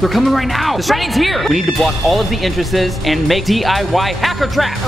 They're coming right now. The Shining's here. We need to block all of the entrances and make DIY hacker trap.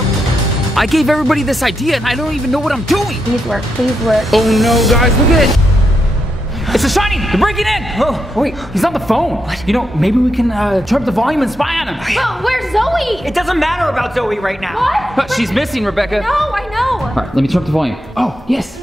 I gave everybody this idea and I don't even know what I'm doing. Please work, please work. Oh no, guys, look at it. It's the Shining! They're breaking in! Oh, wait, he's on the phone. What? You know, maybe we can uh, turn up the volume and spy on him. But where's Zoe? It doesn't matter about Zoe right now. What? Uh, She's missing, Rebecca. No, I know. All right, let me turn up the volume. Oh, yes.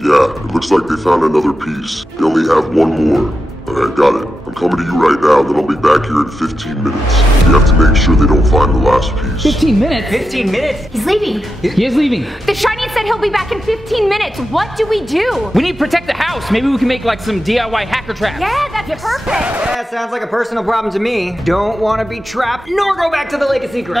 Yeah, it looks like they found another piece. They only have one more. Alright, got it. I'm coming to you right now, then I'll be back here in 15 minutes. You have to make sure they don't find the last piece. 15 minutes. 15 minutes? He's leaving. He is leaving. The Shining said he'll be back in 15 minutes. What do we do? We need to protect the house. Maybe we can make like some DIY hacker traps. Yeah, that's perfect. Yeah, sounds like a personal problem to me. Don't want to be trapped, nor go back to the Lake of Secrets.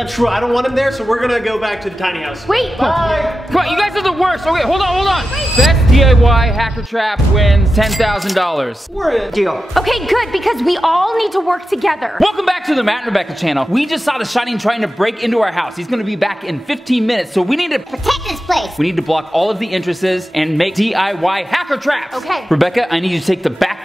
That's true. I don't want him there, so we're gonna go back to the tiny house. Wait. Uh, Come on, you guys are the worst. Okay, hold on, hold on. Best DIY hacker trap wins $10,000. We're in. Deal. Okay, good, because we all need to work together. Welcome back to the Matt and Rebecca channel. We just saw the Shining trying to break into our house. He's gonna be back in 15 minutes, so we need to Protect this place. we need to block all of the entrances and make DIY hacker traps. Okay. Rebecca, I need you to take the back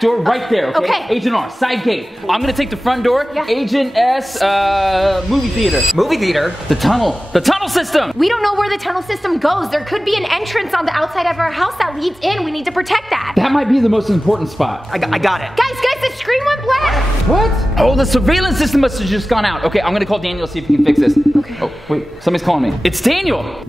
door right there, okay? Okay. Agent R, side gate. I'm gonna take the front door. Yeah. Agent S, uh, movie theater. Movie theater. The tunnel. The tunnel system. We don't know where the tunnel system goes. There could be an entrance on the outside of our house that leads in. We need to protect that. That might be the most important spot. I got, I got it. Guys, guys, the screen went black. What? Oh, the surveillance system must have just gone out. Okay, I'm gonna call Daniel see if he can fix this. Okay. Oh, wait, somebody's calling me. It's Daniel.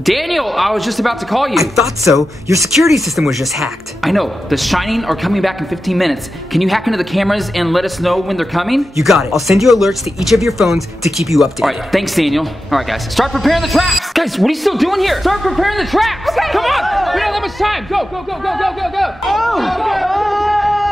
Daniel, I was just about to call you. I thought so. Your security system was just hacked. I know. The Shining are coming back in 15 minutes. Can you hack into the cameras and let us know when they're coming? You got it. I'll send you alerts to each of your phones to keep you updated. All right, thanks, Daniel. All right, guys, start preparing the traps. Guys, what are you still doing here? Start preparing the traps. Okay. Come on. We don't have much time. Go, go, go, go, go, go, go. Oh.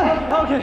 Okay.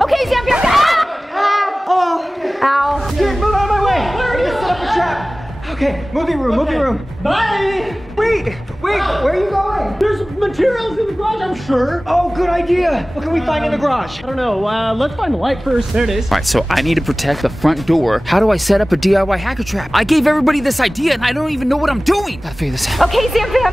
Okay, Zamfam. Ah! Ah! Ow. Here, move out of my way. We're gonna set up a trap. Okay, movie room, movie room. Bye. Wait, wait, where are you going? There's materials in the garage, I'm sure. Oh, good idea. What can we find in the garage? I don't know. Uh, let's find the light first. There it is. All right, so I need to protect the front door. How do I set up a DIY hacker trap? I gave everybody this idea and I don't even know what I'm doing. Gotta figure this out. Okay, Zamfam,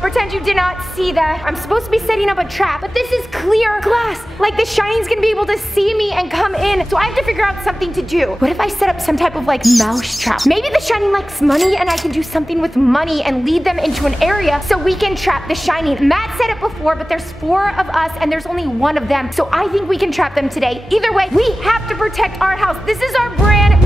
pretend you did not see that. I'm supposed to be setting up a trap, but this is clear glass. Like the Shining's gonna be able to see me and come in. So I have to figure out something to do. What if I set up some type of like mouse trap? Maybe the Shining likes money and I can do something with money and lead them into an area so we can trap the Shining. Matt said it before, but there's four of us and there's only one of them. So I think we can trap them today. Either way, we have to protect our house. This is our brand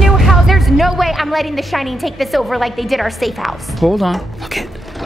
new house. There's no way I'm letting the Shining take this over like they did our safe house. Hold on. Look at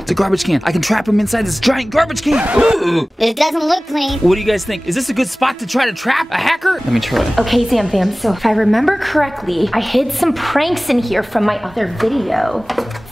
it's a garbage can. I can trap him inside this giant garbage can. Ooh. It doesn't look clean. What do you guys think? Is this a good spot to try to trap a hacker? Let me try. Okay, Zam Fam, so if I remember correctly, I hid some pranks in here from my other video.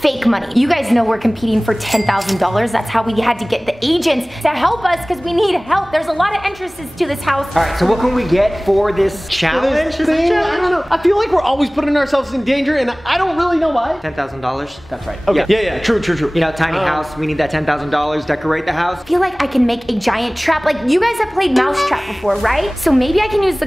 Fake money. You guys know we're competing for $10,000. That's how we had to get the agents to help us because we need help. There's a lot of entrances to this house. All right, so what can we get for this challenge This thing? thing, I don't know. I feel like we're always putting ourselves in danger, and I don't really know why. Ten thousand dollars. That's right. Okay. Yeah. Yeah, yeah, true, true, true. You know, tiny Um, house. We need that ten thousand dollars. Decorate the house. I feel like I can make a giant trap. Like you guys have played Mousetrap before, right? So maybe I can use the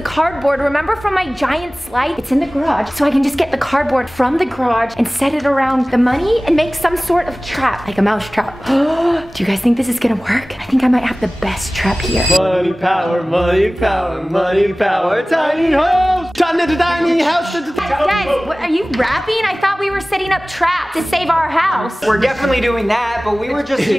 cardboard. Remember from my giant slide? It's in the garage. So I can just get the cardboard from the garage and set it around the money and make some sort of trap, like a mouse trap. Do you guys think this is gonna work? I think I might have the best trap here. Money power, money power, money power, tiny house, tiny tiny house. Guys, what, are you rapping? I thought we were setting up traps to save our house. We're definitely doing that, but we were just, you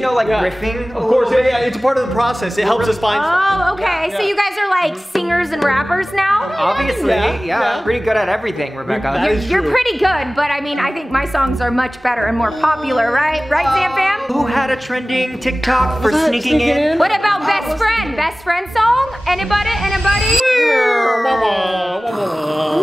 know, like Yeah. riffing. a Of course, little yeah, bit. yeah, it's a part of the process. It helps us find stuff. Oh, okay. So you guys are like mm-hmm. singers and rappers now? Oh, obviously, Yeah, yeah, yeah. pretty good at everything, Rebecca. That is You're true. pretty good, but I mean, I think my songs are much better and more popular, right? Right, Sam uh, Fam? Who had a trending TikTok for that? sneaking, Sneaking in? in? What about best friend? Best friend song? Anybody? Anybody?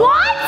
What?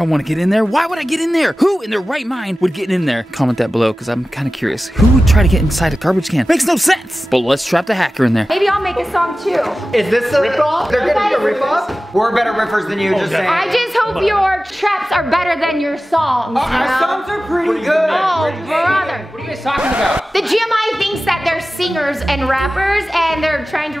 I don't want to get in there. Why would I get in there? Who in their right mind would get in there? Comment that below because I'm kind of curious. Who would try to get inside a garbage can? Makes no sense. But let's trap the hacker in there. Maybe I'll make a song too. Is this a riff-off? They're gonna be a riff-off? We're better riffers than you, just saying. I just hope your traps are better than your songs. Our you know? songs are pretty good. Oh, brother. What are you guys talking about? The GMI thinks that they're singers and rappers and they're trying to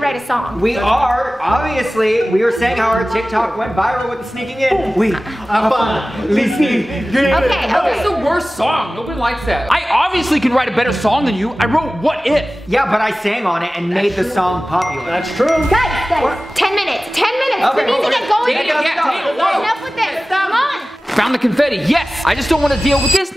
write a song. We are, obviously, we were saying how our TikTok went viral with the sneaking in. We are finally sneaking in. Okay, That's okay. the worst song. Nobody likes that. I obviously can write a better song than you. I wrote What If. Yeah, but I sang on it and made the song popular. That's true. Guys, guys, 10 minutes, 10 minutes. Okay, we need to get going. Daniel, yeah, Daniel, whoa. Enough with this. Come on. Found the confetti. Yes. I just don't want to deal with this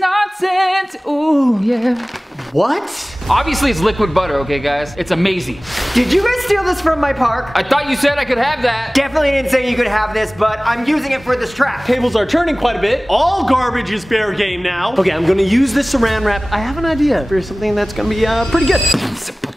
nonsense. Ooh, yeah. What? Obviously, it's liquid butter, okay, guys? It's amazing. Did you guys steal this from my park? I thought you said I could have that. Definitely didn't say you could have this, but I'm using it for this trap. Tables are turning quite a bit. All garbage is fair game now. Okay, I'm gonna use this saran wrap. I have an idea for something that's gonna be uh, pretty good.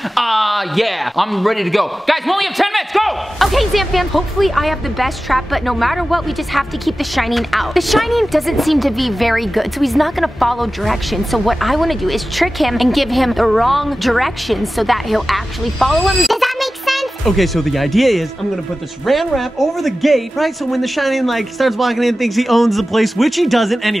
Ah, uh, yeah. I'm ready to go. Guys, we only have 10 minutes. Go! Okay, Zamfam, hopefully I have the best trap, but no matter what, we just have to keep the Shining out. The Shining doesn't seem to be very good, so he's not gonna follow directions. So what I wanna do is trick him and give him the wrong directions so that he'll actually follow him. Does that make sense? Okay, so the idea is I'm gonna put this ran wrap over the gate, right? So when the Shining like starts walking in, thinks he owns the place, which he doesn't, and he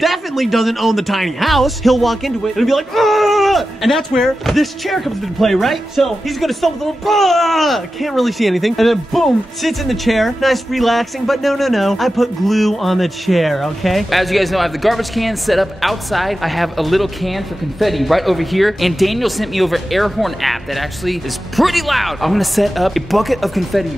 definitely doesn't own the tiny house, he'll walk into it and be like, Ugh! And that's where this chair comes into play, right? So he's gonna stumble through, Ugh! can't really see anything, and then boom, sits in the chair, nice relaxing, but no, no, no, I put glue on the chair, okay? As you guys know, I have the garbage can set up outside. I have a little can for confetti right over here, and Daniel sent me over air horn app that actually is pretty loud. I'm gonna set up a bucket of confetti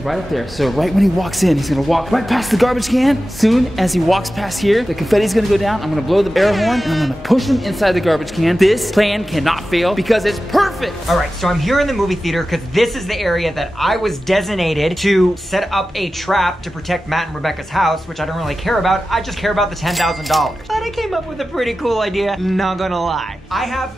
right up there. So right when he walks in, he's gonna walk right past the garbage can. Soon as he walks past here, the confetti's gonna go down. I'm gonna blow the air horn and I'm gonna push him inside the garbage can. This plan cannot fail because it's perfect. All right, so I'm here in the movie theater because this is the area that I was designated to set up a trap to protect Matt and Rebecca's house, which I don't really care about. I just care about the $10,000. But I came up with a pretty cool idea, not gonna lie. I have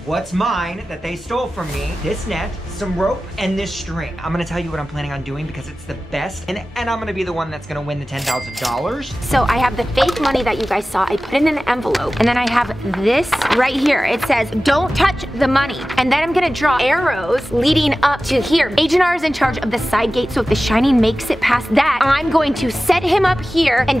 what's mine that they stole from me, this net, some rope, and this string. I'm gonna tell you what I'm planning on doing because it's the best, and, and I'm gonna be the one that's gonna win the $10,000. So I have the fake money that you guys saw. I put it in an envelope. And then I have this right here. It says, don't touch the money. And then I'm gonna draw arrows leading up to here. Agent R is in charge of the side gate. So if the Shining makes it past that, I'm going to set him up here and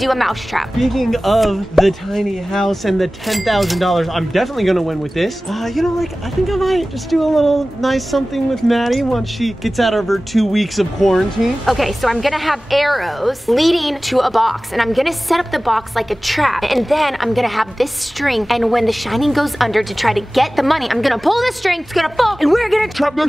do a mouse trap. Speaking of the tiny house and the $10,000, I'm definitely gonna win with this. Uh, you know, like, I think I might just do a little nice something with Maddie once she gets out of her two weeks of quarantine. Okay, so I'm gonna have arrows leading to a box and I'm gonna set up the box like a trap. And then I'm gonna have this string and when the Shining goes under to try to get the money, I'm gonna pull the string, it's gonna fall, and we're gonna trap the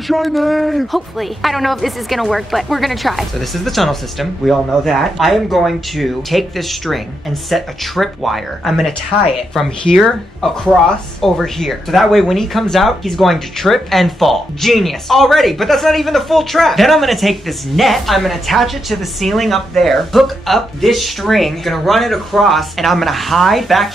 Shining. Hopefully. I don't know if this is gonna work, but we're gonna try. So this is the tunnel system. We all know that. I am going to take this string and set a trip wire. I'm gonna tie it from here across over here. So that way when he comes out, he's going to trip and fall. Genius. Already, but that's not even the full trap. Then I'm gonna take this net, I'm gonna attach it to the ceiling up there, hook up this string, gonna run it across, and I'm gonna hide back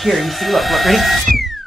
here. You see, look, look, ready?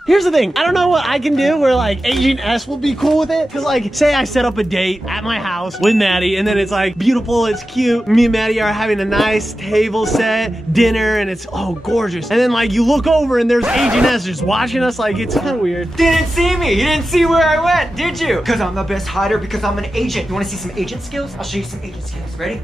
Here's the thing, I don't know what I can do where like Agent S will be cool with it. Cause like, say I set up a date at my house with Maddie and then it's like beautiful, it's cute. Me and Maddie are having a nice table set, dinner, and it's, oh, gorgeous. And then like you look over and there's Agent S just watching us like, it's kind of weird. Didn't see me. You didn't see where I went, did you? Because I'm the best hider because I'm an agent. You want to see some agent skills? I'll show you some agent skills. Ready?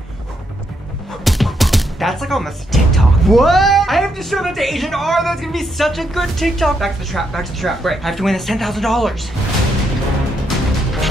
That's like almost a TikTok. What? I have to show that to Agent R. That's gonna be such a good TikTok. Back to the trap. Back to the trap. Right. I have to win this ten thousand dollars.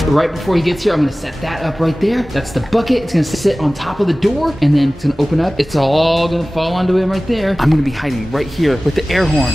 Right before he gets here, I'm gonna set that up right there. That's the bucket. It's gonna sit on top of the door and then it's gonna open up. It's all gonna fall onto him right there. I'm gonna be hiding right here with the air horn.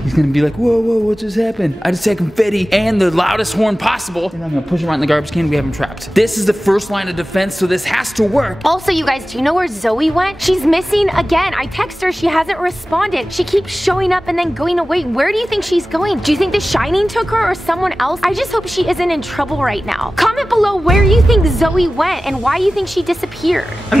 He's gonna be like, whoa, whoa, what just happened? I just had confetti and the loudest horn possible. And I'm gonna push him right in the garbage can. We have him trapped. This is the first line of defense, so this has to work. Also, you guys, do you know where Zoe went? She's missing again. I text her, she hasn't responded. She keeps showing up and then going away. Where do you think she's going? Do you think The Shining took her or someone else? I just hope she isn't in trouble right now. Comment below where you think Zoe went and why you think she disappeared. I'm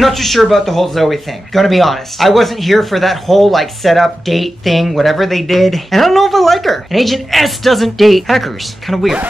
not too sure about the whole Zoe thing. Gonna be honest. I wasn't here for that whole like setup date thing, whatever they did. And I don't know if I like her. And Agent S doesn't date hackers. Kind of weird.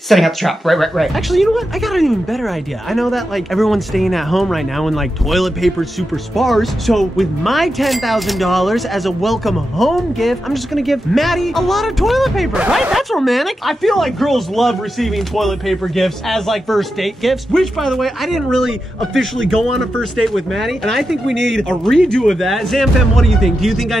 Setting up the trap. Right, right, right. Actually, you know what? I got an even better idea. I know that like everyone's staying at home right now and like toilet paper is super sparse. So with my $10,000 as a welcome home gift, I'm just gonna give Maddie a lot of toilet paper, right? That's romantic. I feel like girls love receiving toilet paper gifts as like first date gifts, which by the way, I didn't really officially go on a first date with Maddie. And I think we need a redo of that. Zamfam, what do you think? Do you think I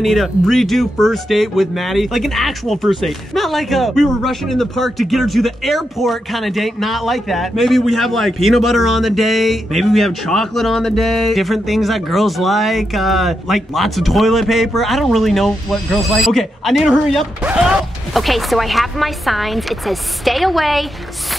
need a redo first date with Maddie? Like an actual first date. Not like a, we were rushing in the park to get her to the airport kind of date, not like that. Maybe we have like peanut butter on the date. Maybe we have chocolate on the day. Different things that girls like, uh, like lots of toilet paper. I don't really know what girls like. Okay, I need to hurry up. Oh! Okay, so I have my signs. It says stay away,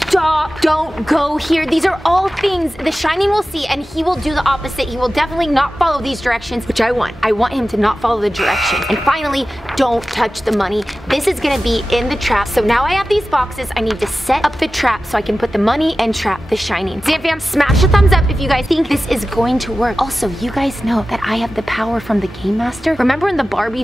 Stop. Don't go here. These are all things the Shining will see and he will do the opposite. He will definitely not follow these directions, which I want. I want him to not follow the directions. And finally, don't touch the money. This is gonna be in the trap. So now I have these boxes. I need to set up the trap so I can put the money and trap the Shining. Zamfam, smash a thumbs up if you guys think this is going to work. Also, you guys know that I have the power from the Game Master. Remember in the Barbie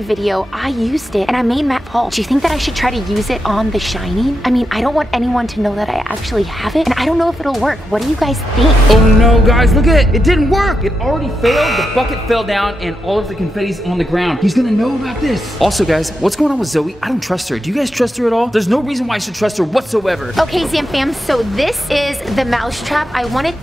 video, I used it and I made Matt fall. Do you think that I should try to use it on the Shining? I mean, I don't want anyone to know that I actually have it and I don't know if it'll work. What do you guys think? Oh no, guys, look at it. It didn't work. It already failed. The bucket fell down and all of the confetti's on the ground. He's gonna know about this. Also, guys, what's going on with Zoe? I don't trust her. Do you guys trust her at all? There's no reason why I should trust her whatsoever. Okay, Zamfam, so this is the mousetrap. I want it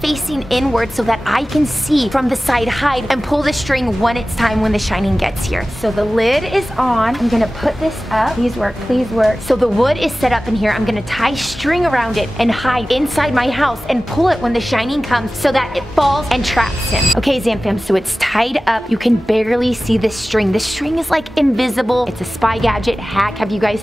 facing inward so that I can see from the side hide and pull the string when it's time when the shining gets here. So the lid is on. I'm gonna put this up. Please work, please work. So the wood is set up in here. I'm gonna tie string around it and hide inside my house and pull it when the shining comes so that it falls and traps him. Okay, Zamfam, so it's tied up. You can barely see the string. The string is like invisible. It's a spy gadget hack. Have you guys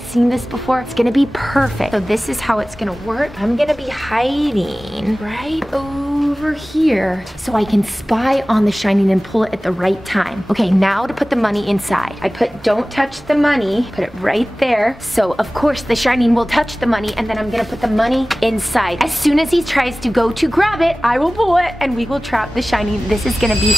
seen this before? It's gonna be perfect. So this is how it's gonna work. I'm gonna be hiding. Right? Over here so I can spy on the shining and pull it at the right time. Okay, now to put the money inside. I put don't touch the money, put it right there. So of course the shining will touch the money and then I'm gonna put the money inside. As soon as he tries to go to grab it, I will pull it and we will trap the shining. This is gonna be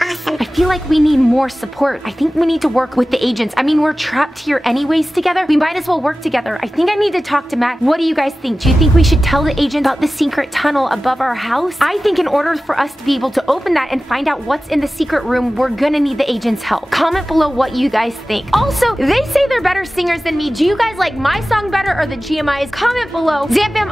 awesome. I feel like we need more support. I think we need to work with the agents. I mean, we're trapped here anyways together. We might as well work together. I think I need to talk to Matt. What do you guys think? Do you think we should tell the agent about the secret tunnel above our house? I think in order for us to be able to open that and find out what's in the secret room, we're gonna need the agent's help. Comment below what you guys think. Also, they say they're better singers than me. Do you guys like my song better or the GMI's? Comment below. Zamfam,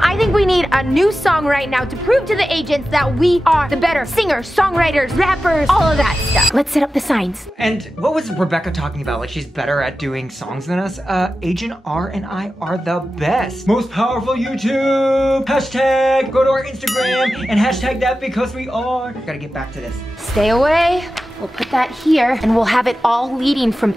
I think we need a new song right now to prove to the agents that we are the better singers, songwriters, rappers, all of that stuff. Let's set up the signs. And what was Rebecca talking about? Like she's better at doing songs than us? Uh, Agent R and I are the best. Most powerful YouTube. Hashtag go to our Instagram and hashtag that because we are. Gotta get back to this. Stay away. We'll put that here and we'll have it all leading from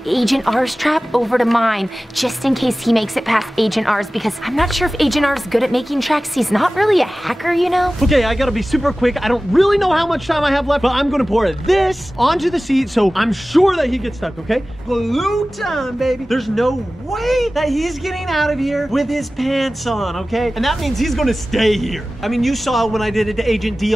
Agent R's trap over to mine, just in case he makes it past Agent R's because I'm not sure if Agent R's good at making tracks. He's not really a hacker, you know? Okay, I gotta be super quick. I don't really know how much time I have left, but I'm gonna pour this onto the seat so I'm sure that he gets stuck, okay? Glue time, baby. There's no way that he's getting out of here with his pants on, okay? And that means he's gonna stay here. I mean, you saw when I did it to Agent D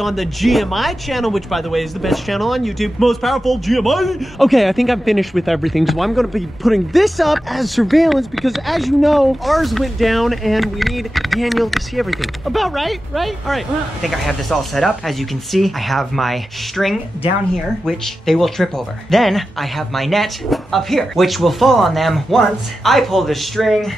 on the GMI channel, which by the way is the best channel on YouTube. Most powerful GMI. Okay, I think I'm finished with everything, so I'm gonna be putting this up as surveillance because as you know, ours went down and we need Daniel to see everything. About right, right? All right. I think I have this all set up. As you can see, I have my string down here, which they will trip over. Then I have my net up here, which will fall on them once I pull the string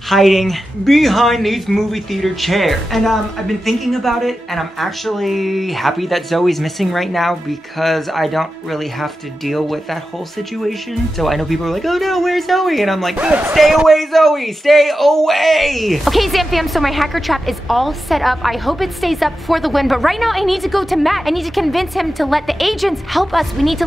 hiding behind these movie theater chairs. And um, I've been thinking about it, and I'm actually happy that Zoe's missing right now because I don't really have to deal with that whole situation. So I know people are like, oh no, where's Zoe? And I'm like, good, stay away, Zoe, stay away. Okay, Zamfam, so my hacker trap is all set up. I hope it stays up for the win, but right now I need to go to Matt. I need to convince him to let the agents help us. We need to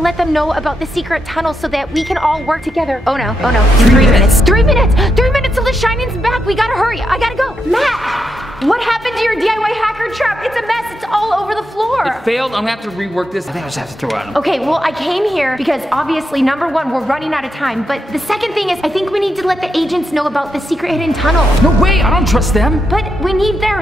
let them know about the secret tunnel so that we can all work together. Oh no, oh no, three, minutes. Three minutes, three minutes till the Shining's back. We gotta hurry, I gotta go. Matt, what happened to your DIY hacker trap? It's a mess, it's all over the floor. It failed. I'm gonna have to rework this. I think I just have to throw it out. him. Okay, well, I came here because obviously, number one, we're running out of time. But the second thing is, I think we need to let the agents know about the secret hidden tunnel. No way. I don't trust them. But we need their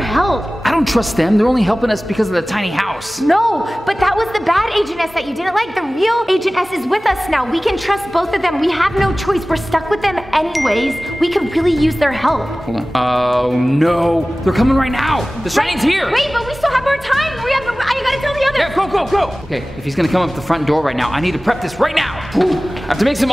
help. I don't trust them. They're only helping us because of the tiny house. No, but that was the bad Agent S that you didn't like. The real Agent S is with us now. We can trust both of them. We have no choice. We're stuck with them anyways. We could really use their help. Hold on. Oh no. They're coming right now. The Shining's here. Wait, but we still have more time. We have. I gotta tell the others. Yeah, go, go, go. Okay, if he's gonna come up the front door right now, I need to prep this right now. Ooh, I have to make some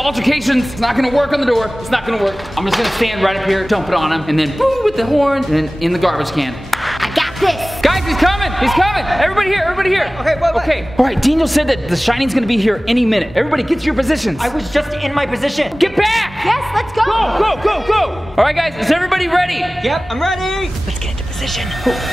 altercations. It's not gonna work on the door. It's not gonna work. I'm just gonna stand right up here, dump it on him, and then boo with the horn, and then in the garbage can. I got this. Guys, he's coming! He's coming! Everybody here, everybody here! Okay, what, what? Okay, alright, Daniel said that the Shining's gonna be here any minute. Everybody get to your positions. I was just in my position. Get back! Yes, let's go. Go, go, go, go! Alright, guys, is everybody ready? Yep, I'm ready. Let's get into position.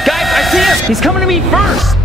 Guys, I see him! He's coming to me first!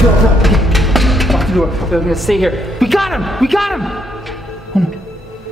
go, go. Lock the door. We're gonna stay here. We got him! We got him!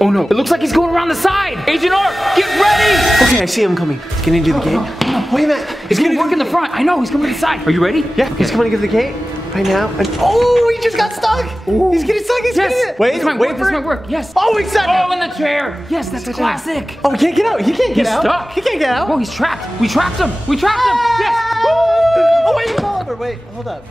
Oh no. Oh. It looks like he's going around the side. Agent R, get ready! Okay, I see him coming. Can he do the gate? Wait a minute. He's gonna work in the front. I know, he's coming to the side. Are you ready? Yeah, he's coming to get the gate right now. And, oh, he just got stuck. He's getting stuck. He's Yes. getting it. Wait, this might wait work. for This might work. Yes. Oh, he's stuck. Oh, in the chair. Yes, that's a classic. Oh, he can't get out. He can't get He's out. stuck. He can't get out. Oh, he's trapped. We trapped him. We trapped him. Ah! Yes. Oh, wait, over. Wait, hold up.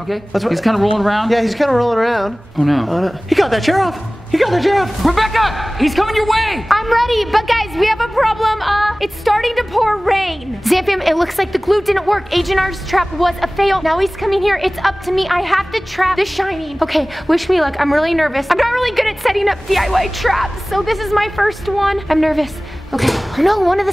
Okay. That's what- he's kind of rolling around. Yeah, he's kind of rolling around. Oh no. Oh, no. He got that chair off. He got chair. Rebecca, he's coming your way. I'm ready, but guys, we have a problem. Uh, it's starting to pour rain. Zamfam, it looks like the glue didn't work. Agent R's trap was a fail. Now he's coming here. It's up to me. I have to trap the Shining. Okay, wish me luck. I'm really nervous. I'm not really good at setting up DIY traps, so this is my first one. I'm nervous. Okay. Oh no, one of the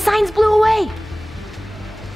signs blew away.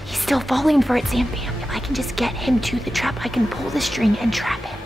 He's still falling for it, Zamfam. If I can just get him to the trap, I can pull the string and trap him.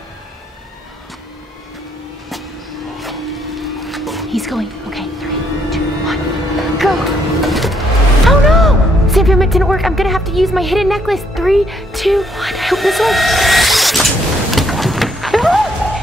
He's going. Okay, three, two, one, go. Oh no! Zamfam, it didn't work. I'm gonna have to use my hidden necklace. Three, two, one. I hope this works.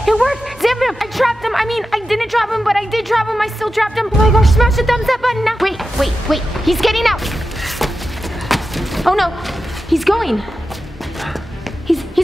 It worked! It I trapped him. I mean, I didn't trap him, but I did trap him. I still trapped him. Oh my gosh, smash the thumbs up button now. Wait, wait, wait. He's getting out. Oh no, he's going.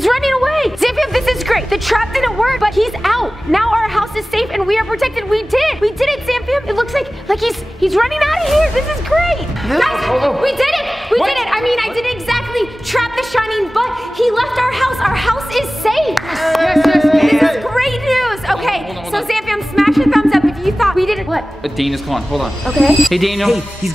He's he's running away. Zamfam, this is great. The trap didn't work, but he's out. Now our house is safe and we are protected. We did. We did it, Zamfam. It looks like like he's he's running out of here. This is great. Guys, oh, oh. we did it. We What? did it. I mean, I didn't exactly trap the shining, but he left our house. Our house is safe. Yes, yes, This is great news. Okay, hold on, hold so on. Zamfam, smash the thumbs up if you thought we didn't. What? Uh, Daniel's calling. Hold on. Okay. Hey, Daniel. Hey, he's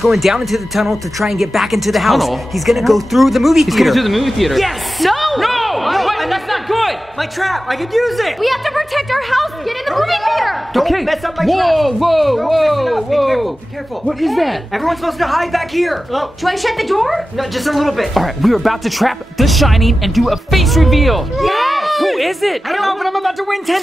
going down into the tunnel to try and get back into the house. Tunnel? He's gonna go through the movie theater. He's theater. coming to the movie theater. Yes! No. No! What? That's not good. My trap, I could use it. We have to protect our house. Get in the movie theater. Don't okay. mess up my whoa, trap. whoa, Don't whoa, mess it up. Be whoa. careful, be careful. What is that? Everyone's supposed to hide back here. Oh, Do I shut the door? no, just a little bit. All right, we are about to trap The Shining and do a face reveal. Yes. Who is it? I don't know, but I'm about to win ten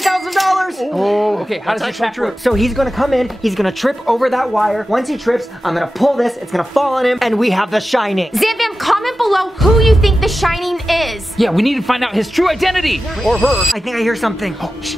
thousand dollars. Oh, okay. How does your trap work? So he's gonna come in, he's gonna trip over that wire. Once he trips, I'm gonna pull this, it's gonna fall on him, and we have the shining. Zamfam, comment below who you think the shining is. Yeah, we need to find out his true identity. Or her. I think I hear something. Oh, shh.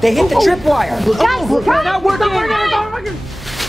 They hit the trip wire. Guys, oh, oh, oh, guys, not working.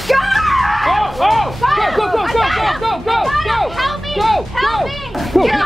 Guys! Oh, oh! Go, go, go, I go, got him. go, go, I go, got go! him. Help me! Go, Help go. me! Go. Get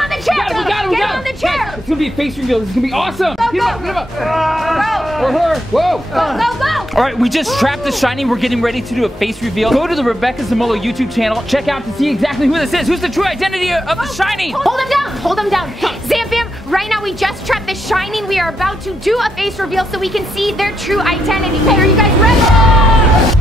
the chair! It's gonna be a face reveal. This is gonna be awesome. Go, Get go. up, get up. Go! Or her. Whoa. Go, go! All right, we just trapped the Shining. We're getting ready to do a face reveal. Go to the Rebecca Zamolo YouTube channel. Check out to see exactly who this is. Who's the true identity of the Shining? Hold him down! Hold him down! Zamfam, right now we just trapped the Shining. We are about to do a face reveal so we can see their true identity. Are